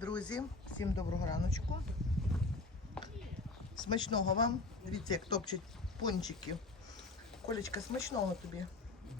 Друзі, всім доброго раночку. Смачного вам. Дивіться, як топчуть пончики. Колечка, смачного тобі.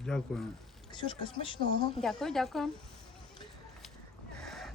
Дякую. Ксюшка, смачного. Дякую, дякую.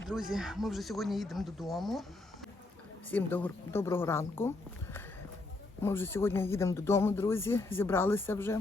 Друзі, ми вже сьогодні їдемо додому. Всім доброго ранку. Ми вже сьогодні їдемо додому, друзі. Зібралися вже.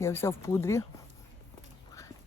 Я вся в пудрі.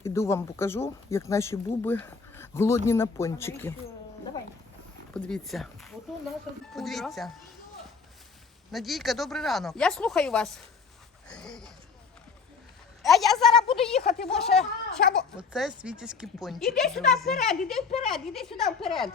Іду вам покажу, як наші буби голодні на пончики. Подивіться. Подивіться. Надійка, добрий ранок. Я слухаю вас. А я зараз буду їхати, бо ще щабо. Оце світівські пончики. Іди сюди вперед, іди вперед, іди сюди вперед.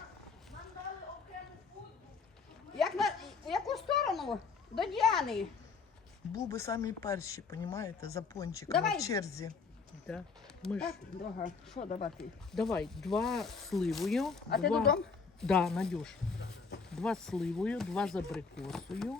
Як на яку сторону? До Діани. Буби самі перші, понімаєте, за пончиками Давай. в черзі. Да. Ми ж, Так, дорога, що давати? давай, два сливою. А ти два... додому? Да, Надюш. Два сливою, два з абрикосою.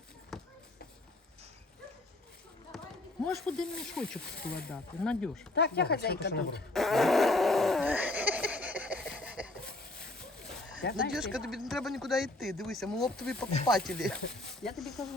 Можеш в один мішочок складати, Надюш. Так, я О, хазяйка тут. Я, знаєш, Надюшка, тобі не треба нікуди йти. Дивися, ми лоптові покупателі. я тобі кажу.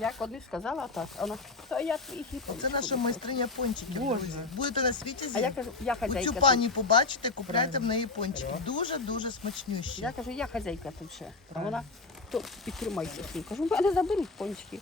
Я колись сказала так, а вона, то я твій хіп. Це наша майстриня пончиків, Боже. друзі. Будете на світі А я кажу, я хазяйка. Оцю тут. пані побачите, купляйте в неї пончики. Дуже-дуже смачнющі. Я кажу, я хазяйка тут ще. А вона, то підтримайся всім. Кажу, в мене заберуть пончики.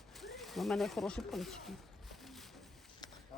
У мене хороші пончики.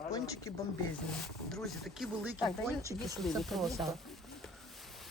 Пончики бомбезні. Друзі, такі великі Так, даю пончики, дві що сливи це тобі, просто. так.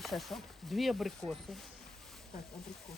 Ще що? Дві абрикоси. Так. Вишні,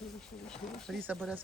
вишні, вишні, вишні. Ріса бере.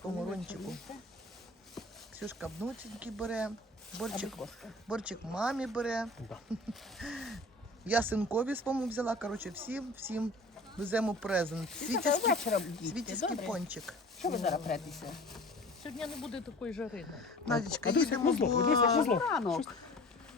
Ксюшка внутреньки бере. Борчик, борчик мамі бере. Я синкові своєму взяла. Коротше, всім, всім веземо презент. Світівський, пончик. Що ви зараз претеся? Сьогодні не буде такої жарини. Надічка, їдемо, дивись, як бо... назло. Ранок.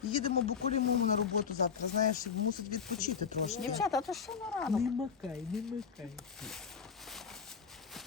їдемо бо Колі на роботу завтра. Знаєш, мусить відпочити трошки. Дівчата, то ще не Не макай, не макай.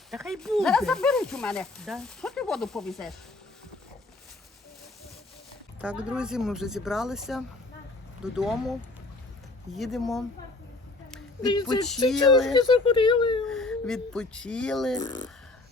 Та хай буде. Зараз заберуть у мене. Да. Що ти воду повезеш? Так, друзі, ми вже зібралися додому. Їдемо. Відпочили. Відпочили.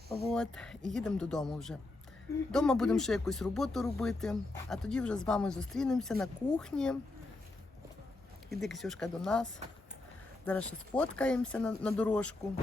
От. І їдемо додому вже. Дома будемо ще якусь роботу робити, а тоді вже з вами зустрінемося на кухні. Іди, Ксюшка, до нас. Зараз ще сфоткаємося на, на дорожку.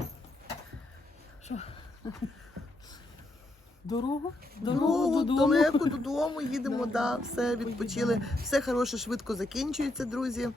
Дорогу? Дорогу далеко додому їдемо, да, все відпочили. Все хороше, швидко закінчується, друзі.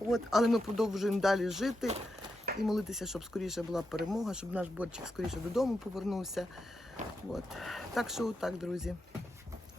От, але ми продовжуємо далі жити і молитися, щоб скоріше була перемога, щоб наш борчик скоріше додому повернувся. От. Так що так, друзі.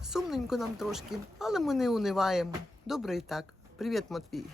Сумненько нам трошки, але ми не униваємо. Добре і так. Привіт, Матвій.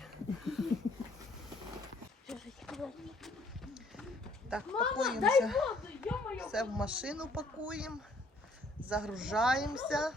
Так, пакуємося. Все в машину пакуємо, загружаємося.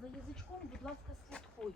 За язичком, будь ласка, слідкуй.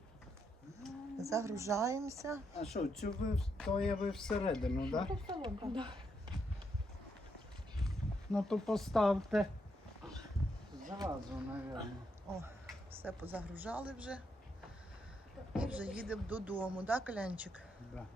Загружаємося. А що, цю ви то є ви всередину, так? Да? Ну то поставте. Зразу, мабуть. О, все позагружали вже. І вже їдемо додому, да, Колянчик? Да.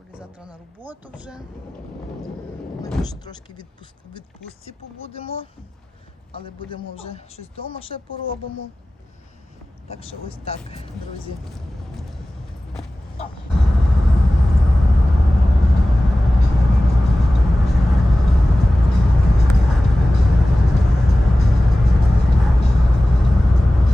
Олі завтра на роботу вже. Ми вже трошки відпуст... відпустці побудемо, але будемо вже щось вдома ще поробимо. Так що ось так, друзі,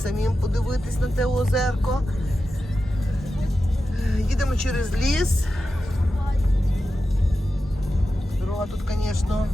самим подивитись на те озерко. Їдемо через ліс. Дорога тут, звісно,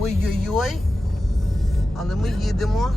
ой-ой-ой. Але ми їдемо.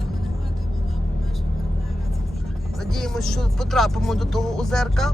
Надіємося, що потрапимо до того озерка.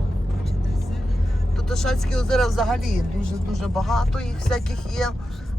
Тут Ашацькі озера взагалі дуже-дуже багато їх всяких є.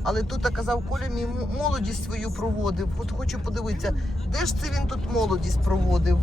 Але тут, казав Коля, мій молодість свою проводив. От хочу подивитися, де ж це він тут молодість проводив?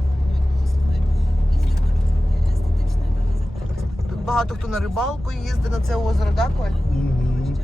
Тут багато хто на рибалку їздить на це озеро, так, Коль? Мгм.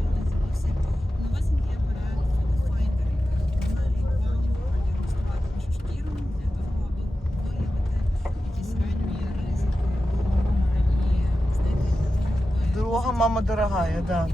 Дорога, мама дорогая, да.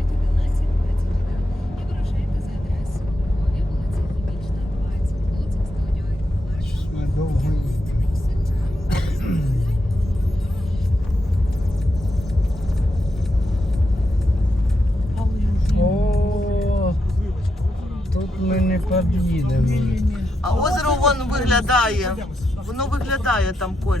Виглядає. Воно виглядає там, Коль.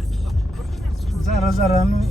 Зараз, зараз, ну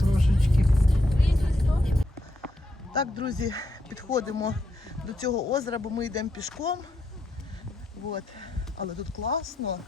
трошечки. Так, друзі, підходимо до цього озера, бо ми йдемо пішком. От. Але тут класно.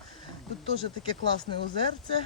Тут теж таке класне озерце,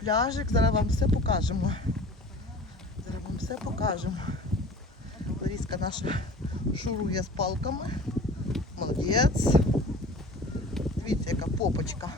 пляжик. Зараз вам все покажемо. Зараз вам все покажемо. Ларіска наша шурує з палками. Молодець. Дивіться, яка попочка.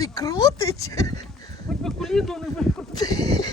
Й крутить. хоч би коліно не викотити.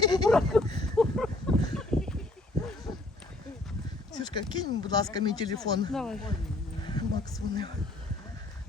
Сюшка, кинь, будь ласка, мій телефон. Давай. Макс вони.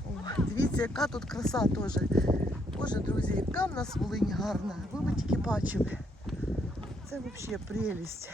О, дивіться, яка тут краса теж. Боже, друзі, яка в нас Волинь гарна. Ви б тільки бачили. Це взагалі прелість.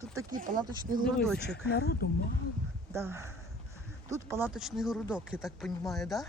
Тут такий палаточний городочок. Народу мало. Да. Тут палаточний городок, я так розумію, да?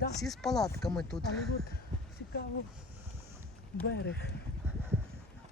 Да. Всі з палатками тут. Але от цікаво берег.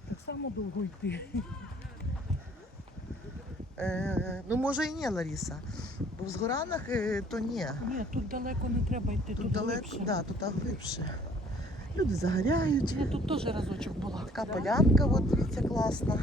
Так само довго йти. Е, ну, може і ні, Ларіса. Бо в Згоранах е, то ні. Ні, тут далеко не треба йти, Тут тут, далеко, глибше. да, тут глибше. Люди загоряють. Я тут теж разочок була. Така полянка, от дивіться, класна.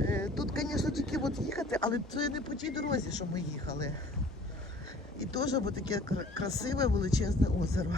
Е, Тут, звісно, тільки от їхати, але це не по тій дорозі, що ми їхали. І теж от таке красиве величезне озеро.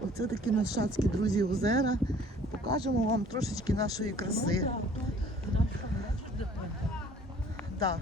Оце такі нашацькі друзі озера. Покажемо вам трошечки нашої краси. Да.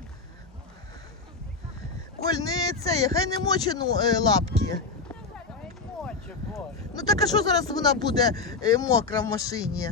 Коль, не це, хай не моче ну, е, лапки. Ну так а що зараз вона буде е, мокра в машині?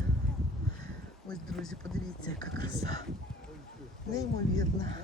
Ось, друзі, подивіться, яка краса. Неймовірна.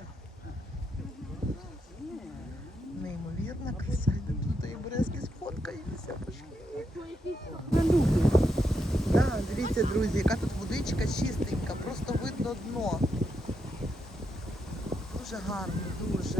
Неймовірна краса. Туди і березки сфоткаємося. пошли. Да, дивіться, друзі, яка тут водичка чистенька, просто видно дно. Дуже гарно, дуже.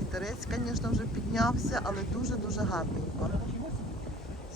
Вітерець, звісно, вже піднявся, але дуже-дуже гарненько.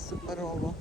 Суперово.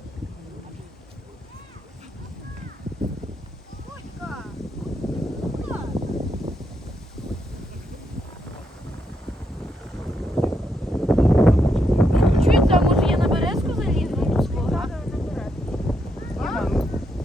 Чуєте, а може я на березку залізну до свого?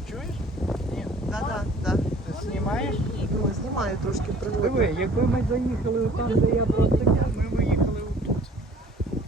Чуєш? Да, да, да. Ти знімаєш? Думаю, знімаю трошки пригоду. Диви, якби ми заїхали там, де я просто ми виїхали отут.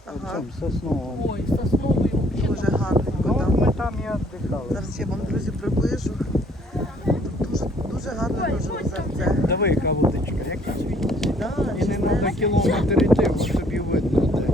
Ага, цьому сосновому. Ой, сосновий взагалі. дуже гарненько Ну, от там. ми там і віддихали. Зараз я вам, друзі, приближу. Тут дуже, дуже гарно дуже озерце. Диви, яка водичка, яка світиться. Да, І не треба чистенько. кілометр йти, бо тобі видно де.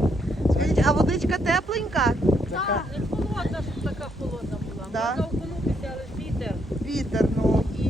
Скажіть, а водичка тепленька? Така Не холодна, щоб така холодна була. Да. Можна окунутися, але ж вітер Вітер, ну. і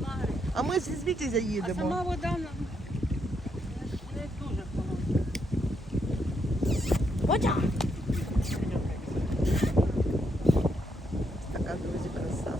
магрить. А ми зі звідти А сама вода не дуже холодна. Така, друзі, краса.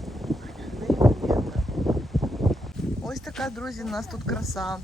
Ось така, друзі, у нас тут краса.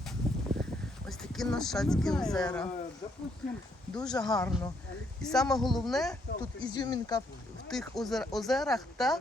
Ось такі нашацькі озера. Дуже гарно. І саме головне, тут ізюмінка в тих озерах та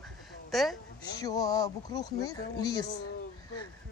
те, що вокруг них ліс.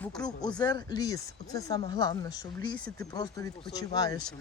Вокруг озер ліс. Оце саме головне, що в лісі ти просто відпочиваєш.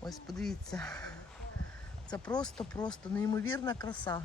Ось подивіться. Це просто-просто неймовірна краса.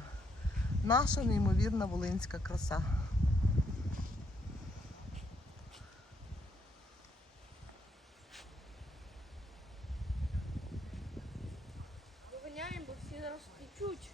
Наша неймовірна волинська краса. Виганяємо, бо всі зараз втечуть.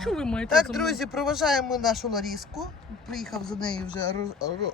Що ви маєте Так, за мною? друзі, проважаємо нашу Ларіску. Приїхав за нею вже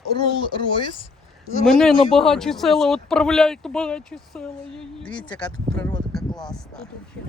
Ролл-Ройс. Мене на багаті села відправляють на багаті села. Я їду. Дивіться, яка тут природка класна. Тут.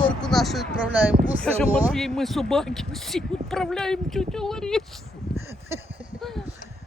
Лорку нашу відправляємо у Каже, село. Матвій, ми собаки всі відправляємо тютю Ларісу.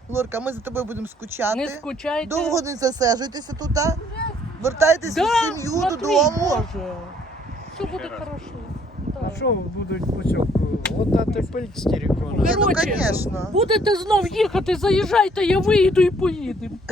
Лорка, ми за тобою будемо скучати. Не скучайте. Довго не засаджуйтеся тут. а? Вертайтеся Да, в сім'ю Матвій, додому. Боже. Все буде хорошо. А що будуть бусьок? Латати пиль з терикона. Ні, ну, Короче, звісно. Будете знов їхати, заїжджайте, я виїду і поїдемо.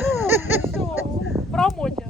Все, Промотя.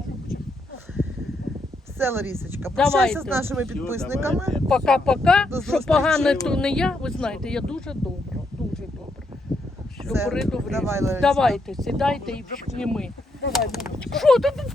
Все, Ларісочка, прощайся з нашими підписниками. Пока-пока. Що зустрічі. погане, то не я. Ви знаєте, я дуже добра. Дуже добра. До Все, пори добрі. давай, Лариско. Давайте, сідайте і пішли ми. Що ти тут?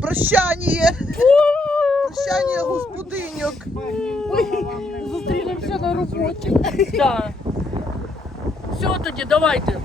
Прощання! Прощання господиньок. Зустрінемося на роботі. Так. Все тоді, давайте.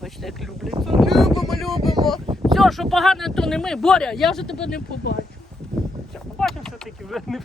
Бачите, як люблять. Любимо, любимо. Все, що погане, то не ми. Боря, я вже тебе не побачу. Побачив все-таки.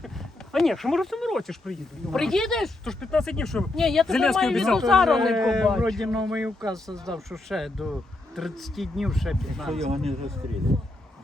А ні, що може в ж приїду. Приїдеш? Тож 15 днів, що Ні, я тебе Зеленський маю від обіцяв. Озару не Е, побачу. Вроді новий указ создав, що ще до 30 днів ще 15. його не зустріли.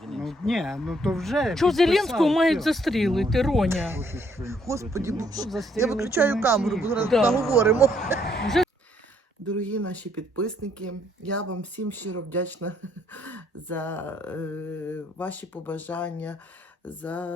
Ну, ні, ну то вже. Що Зеленського мають застрілити, Роня? Господі, бо- я виключаю камеру, бо зараз Да. наговоримо. Дорогі наші підписники, я вам всім щиро вдячна за е, ваші побажання, за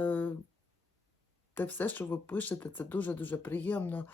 те все, що ви пишете. Це дуже-дуже приємно.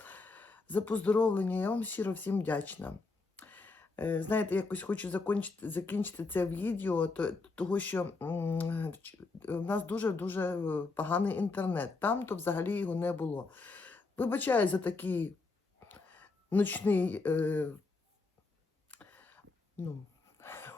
За поздоровлення. Я вам щиро всім вдячна. Е, Знаєте, якось хочу закінчити, закінчити це відео, то, того що в нас дуже-дуже е, поганий інтернет. Там то взагалі його не було. Вибачаю за такий ночний е, ну,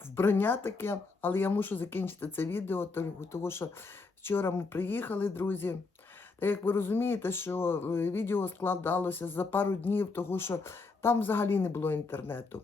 вбрання таке, але я мушу закінчити це відео, того що вчора ми приїхали, друзі. Так як ви розумієте, що е, відео складалося за пару днів, того що там взагалі не було інтернету.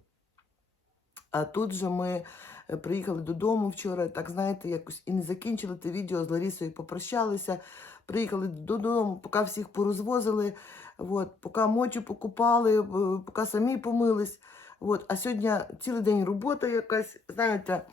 А тут же ми е, приїхали додому вчора, так знаєте, якось і не закінчили те відео з Ларісою попрощалися. Приїхали додому, поки всіх порозвозили, от, поки мочу покупали, е, поки самі помились. От, а сьогодні цілий день робота якась, знаєте.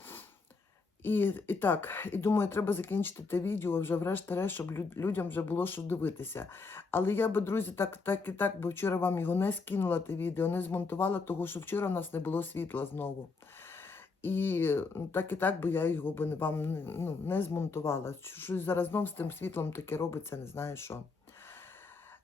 І, і так, і думаю, треба закінчити те відео вже врешті-решт, щоб люд- людям вже було що дивитися. Але я би, друзі, так, так і так, бо вчора вам його не скинула, те відео, не змонтувала, того що вчора в нас не було світла знову. І так і так би я його би вам ну, не змонтувала. Щось зараз знов з тим світлом таке робиться, не знаю що.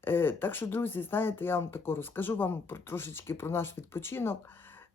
Е, так що, друзі, знаєте, я вам тако розкажу вам про, трошечки про наш відпочинок.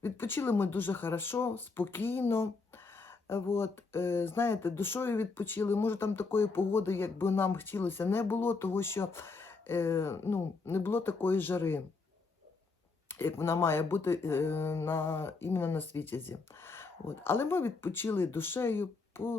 Відпочили ми дуже хорошо, спокійно. От, е, знаєте, душою відпочили. Може, там такої погоди, якби нам хотілося, не було, тому що е, ну, не було такої жари, як вона має бути е, на, іменно на світязі. От. Але ми відпочили душею,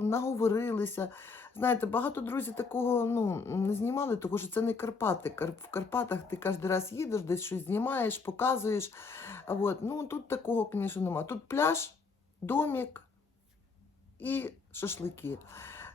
наговорилися. Знаєте, багато друзів такого ну, не знімали, тому що це не Карпати. В Карпатах ти кожен раз їдеш, десь щось знімаєш, показуєш. От. Ну, тут такого, звісно, немає. Тут пляж, домик і шашлики.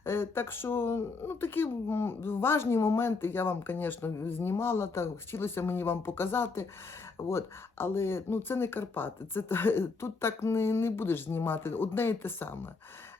Е, Так що ну, такі важні моменти я вам, звісно, знімала, так, хотілося мені вам показати. От. Але ну, це не Карпати. Це, тут так не, не будеш знімати одне і те саме.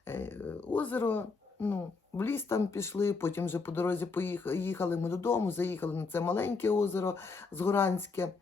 Е, Озеро, ну, в ліс там пішли, потім вже по дорозі поїхали, їхали ми додому, заїхали на це маленьке озеро Згоранське.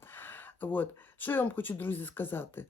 От. Що я вам хочу, друзі, сказати?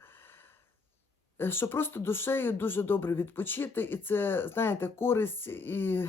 Е, Що просто душею дуже добре відпочити, і це, знаєте, користь і,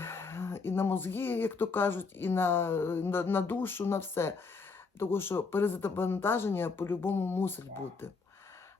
і на мозги, як то кажуть, і на, на, на душу, на все. Тому що перезавантаження по-любому мусить бути.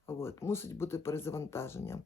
От, мусить бути перезавантаження.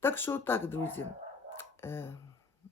Так що, так, друзі, е,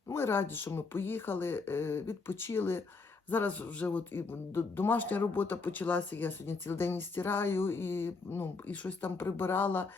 ми раді, що ми поїхали, е, відпочили. Зараз вже от і домашня робота почалася. Я сьогодні цілий день і стираю, і, ну, і щось там прибирала.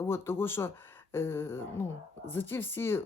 От, того, що е, ну, за ті всі е,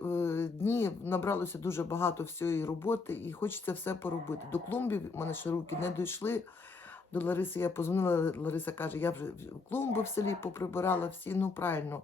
дні набралося дуже багато всієї роботи, і хочеться все поробити. До клумбів в мене ще руки не дійшли. До Лариси я позвонила, Лариса каже, я вже клумби в селі поприбирала всі, ну правильно.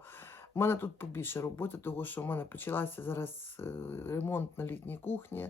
У мене тут побільше роботи, тому що в мене почалася зараз е, ремонт на літній кухні.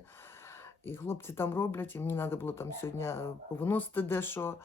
І хлопці там роблять, і мені треба було там сьогодні повиносити дещо.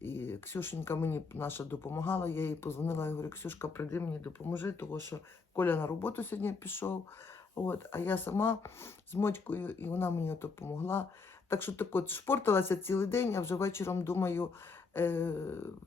І Ксюшенька мені наша допомагала. Я їй позвонила і говорю, Ксюшка, прийди мені допоможи, тому що Коля на роботу сьогодні пішов. От, а я сама з Мотькою, і вона мені допомогла. Так що так от шпорталася цілий день, а вже вечором думаю, е,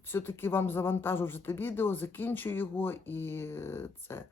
все-таки вам завантажу вже те відео, закінчу його і це.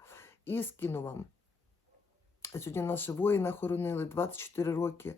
І скину вам. Сьогодні наші воїна хоронили 24 роки.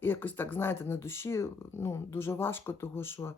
І якось так, знаєте, на душі ну, дуже важко, тому що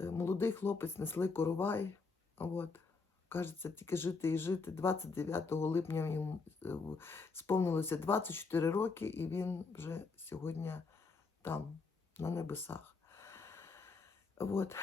молодий хлопець несли коровай. От. Кажеться, тільки жити і жити. 29 липня йому е, сповнилося 24 роки, і він вже сьогодні там, на небесах. От.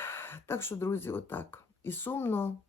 Так що, друзі, отак. І сумно,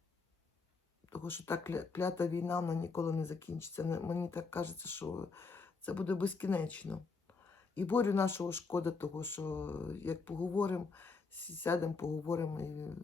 тому що та клята війна вона ніколи не закінчиться. Мені так кажеться, що це буде безкінечно. І борю нашого шкода, того, що як поговоримо, сядемо, поговоримо. І,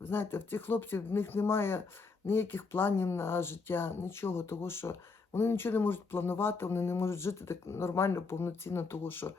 знаєте, в цих хлопців в них немає ніяких планів на життя, нічого, того, що вони нічого не можуть планувати, вони не можуть жити так нормально, повноцінно, того, що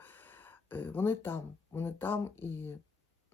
е, вони там, вони там і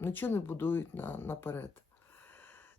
нічого не будують на, наперед.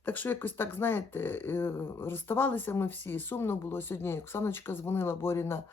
Так що якось так, знаєте, е, розставалися ми всі, сумно було. Сьогодні Оксаночка дзвонила Боріна,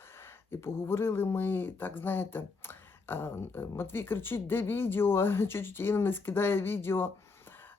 і поговорили ми, і так, знаєте, Матвій кричить, де відео, чуть Інна не скидає відео.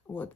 От.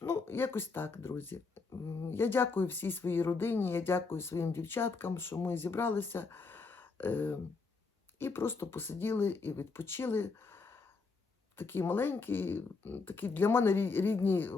Ну, якось так, друзі. Я дякую всій своїй родині, я дякую своїм дівчаткам, що ми зібралися е, і просто посиділи і відпочили. Такий маленький, такий для мене рі- рідній е,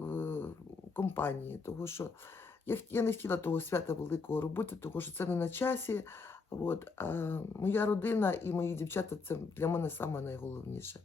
компанії, тому що я не хотіла того свята великого робити, тому що це не на часі. От, а моя родина і мої дівчата це для мене саме найголовніше.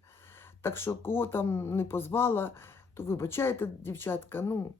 Так що, кого там не позвала, то вибачайте, дівчатка, ну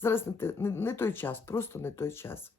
зараз не, не, той час, просто не той час.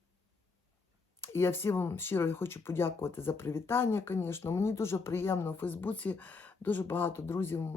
І я всім вам щиро хочу подякувати за привітання, звісно. Мені дуже приємно в Фейсбуці дуже багато друзів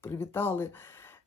привітали.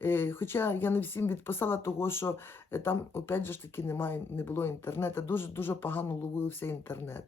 Е, Хоча я не всім відписала, того, що е, там, опять же ж таки, немає, не було інтернету. Дуже дуже погано ловився інтернет.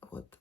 От.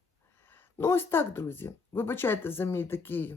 Ну, ось так, друзі. Вибачайте за мій такий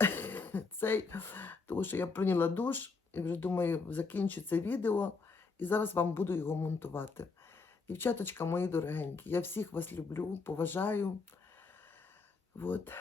цей, тому що я прийняла душ і вже думаю, закінчу це відео, і зараз вам буду його монтувати. Дівчаточка, мої дорогенькі, я всіх вас люблю, поважаю. От.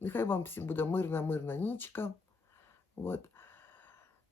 Нехай вам всім буде мирна, мирна нічка. От.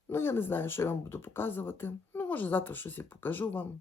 Ну, я не знаю, що я вам буду показувати. Ну, може, завтра щось і покажу вам.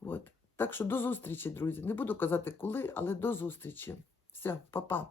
От. Так що до зустрічі, друзі. Не буду казати коли, але до зустрічі. Все, па-па.